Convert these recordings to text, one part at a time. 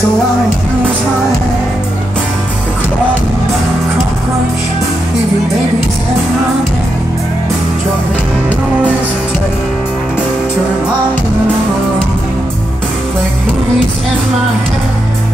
So I lose my head. The crawl, cockroach Leaving babies in my bed Jumping my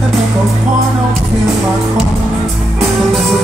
That make a porno feel like home And there's a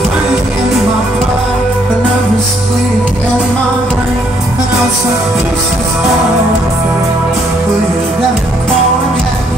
in my blood A nervous bleeding in my brain And over Will you never again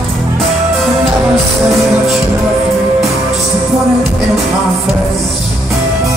never say that you love me Just to put it in my face.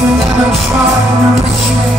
You never try to reach me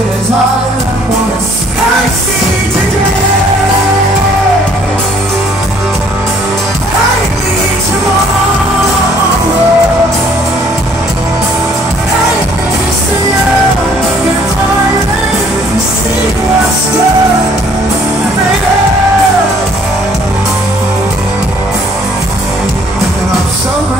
It is all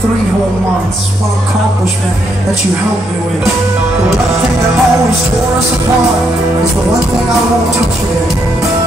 three whole months. What accomplishment that you helped me with. The one thing that always tore us apart is the one thing I won't touch again.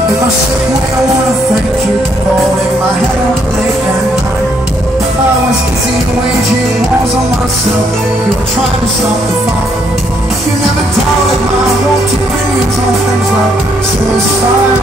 In my sick way, I wanna thank you for holding my head up late at night. I was busy waging wars on myself. You were trying to stop the fight. You never doubted my warped opinions on things like suicide.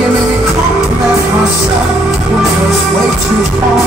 You made me compliment myself when it was way too hard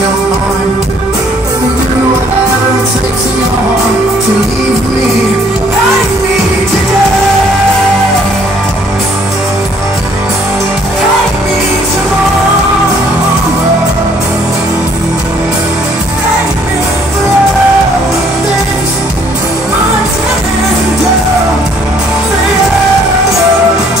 your mind.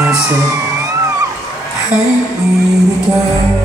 I said, hate me today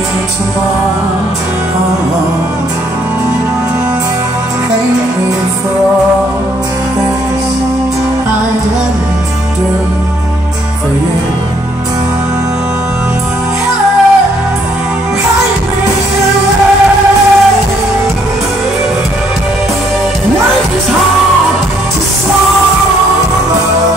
me tomorrow. Hate me for all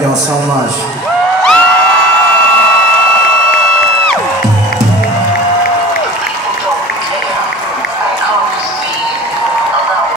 Thank y'all so much.